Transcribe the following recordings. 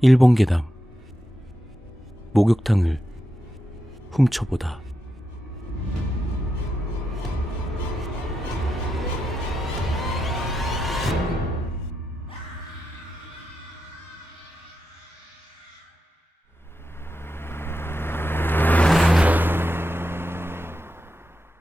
일본 괴담 목욕탕을 훔쳐보다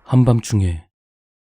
한밤중에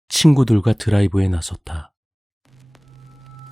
친구들과 드라이브에 나섰다.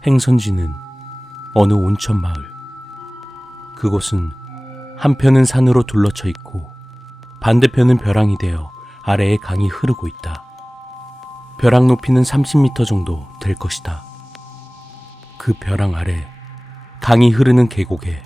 행선지는 어느 온천 마을. 그곳은 한편은 산으로 둘러쳐 있고 반대편은 벼랑이 되어 아래에 강이 흐르고 있다. 벼랑 높이는 30m 정도 될 것이다. 그 벼랑 아래 강이 흐르는 계곡에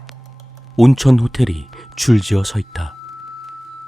온천 호텔이 줄지어 서 있다.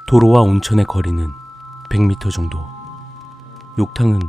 도로와 온천의 거리는 100m 정도. 욕탕은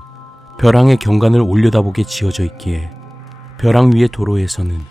벼랑의 경관을 올려다보게 지어져 있기에 벼랑 위의 도로에서는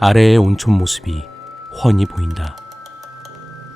아래의 온천 모습이 훤히 보인다.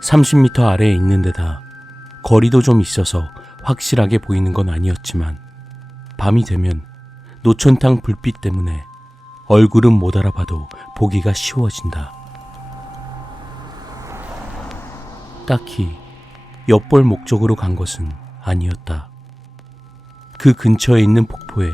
30m 아래에 있는 데다 거리도 좀 있어서 확실하게 보이는 건 아니었지만 밤이 되면 노천탕 불빛 때문에 얼굴은 못 알아봐도 보기가 쉬워진다. 딱히 엿볼 목적으로 간 것은 아니었다. 그 근처에 있는 폭포에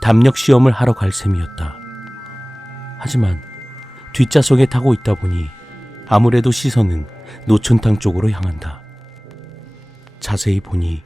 담력 시험을 하러 갈 셈이었다. 하지만 뒷좌석에 타고 있다 보니 아무래도 시선은 노천탕 쪽으로 향한다. 자세히 보니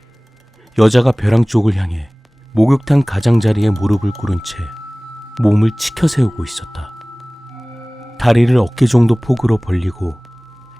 여자가 벼랑 쪽을 향해 목욕탕 가장자리에 무릎을 꿇은 채 몸을 치켜 세우고 있었다. 다리를 어깨 정도 폭으로 벌리고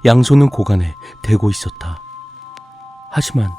양손은 고간에 대고 있었다. 하지만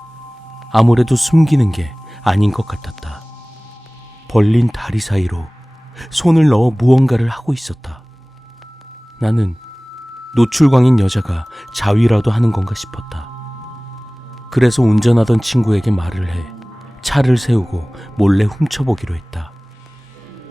아무래도 숨기는 게 아닌 것 같았다. 벌린 다리 사이로 손을 넣어 무언가를 하고 있었다. 나는 노출광인 여자가 자위라도 하는 건가 싶었다. 그래서 운전하던 친구에게 말을 해 차를 세우고 몰래 훔쳐보기로 했다.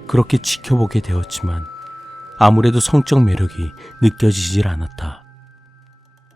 그렇게 지켜보게 되었지만 아무래도 성적 매력이 느껴지질 않았다.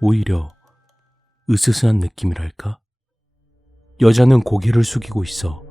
오히려 으스스한 느낌이랄까? 여자는 고개를 숙이고 있어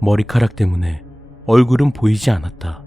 머리카락 때문에 얼굴은 보이지 않았다.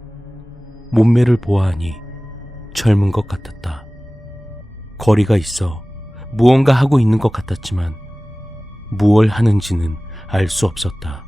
몸매를 보아하니 젊은 것 같았다. 거리가 있어 무언가 하고 있는 것 같았지만 무얼 하는지는 알 수 없었다.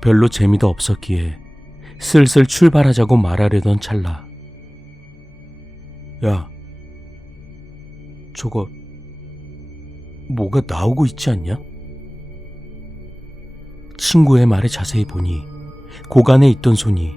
별로 재미도 없었기에 슬슬 출발하자고 말하려던 찰나. 야, 저거 뭐가 나오고 있지 않냐? 친구의 말에 자세히 보니 고간에 있던 손이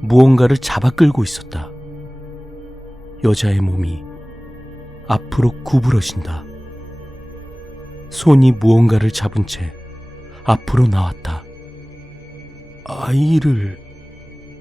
무언가를 잡아 끌고 있었다. 여자의 몸이 앞으로 구부러진다. 손이 무언가를 잡은 채 앞으로 나왔다. 아이를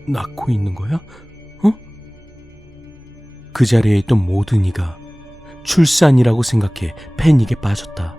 낳고 있는 거야? 어? 그 자리에 있던 모든 이가 출산이라고 생각해 패닉에 빠졌다.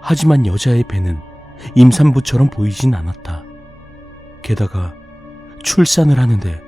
하지만 여자의 배는 임산부처럼 보이진 않았다. 게다가 출산을 하는데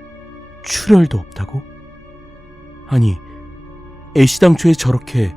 출혈도 없다고? 아니, 애시당초에 저렇게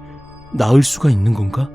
나을 수가 있는 건가?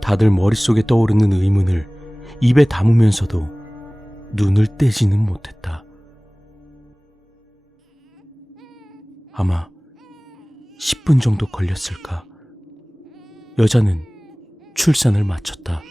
다들 머릿속에 떠오르는 의문을 입에 담으면서도 눈을 떼지는 못했다. 아마 10분 정도 걸렸을까? 여자는 출산을 마쳤다.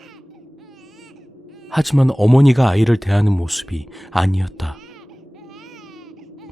하지만 어머니가 아이를 대하는 모습이 아니었다.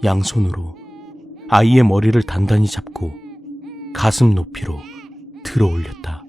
양손으로 아이의 머리를 단단히 잡고 가슴 높이로 들어 올렸다.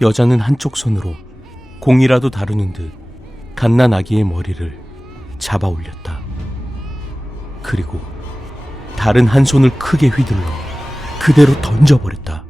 여자는 한쪽 손으로 공이라도 다루는 듯 갓난 아기의 머리를 잡아 올렸다. 그리고 다른 한 손을 크게 휘둘러 그대로 던져버렸다.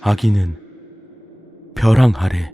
아기는 벼랑 아래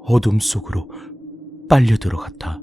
어둠 속으로 빨려 들어갔다.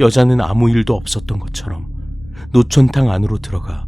여자는 아무 일도 없었던 것처럼 노천탕 안으로 들어가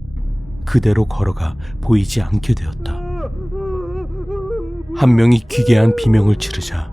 그대로 걸어가 보이지 않게 되었다. 한 명이 기괴한 비명을 지르자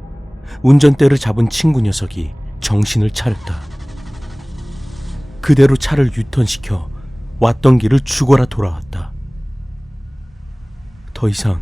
운전대를 잡은 친구 녀석이 정신을 차렸다. 그대로 차를 유턴시켜 왔던 길을 죽어라 돌아왔다. 더 이상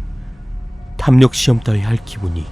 탐력 시험 따위 할 기분이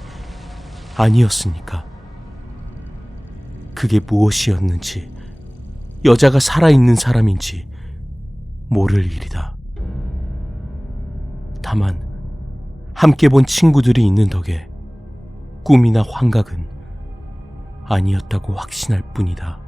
아니었으니까. 그게 무엇이었는지 여자가 살아있는 사람인지 모를 일이다. 다만 함께 본 친구들이 있는 덕에 꿈이나 환각은 아니었다고 확신할 뿐이다.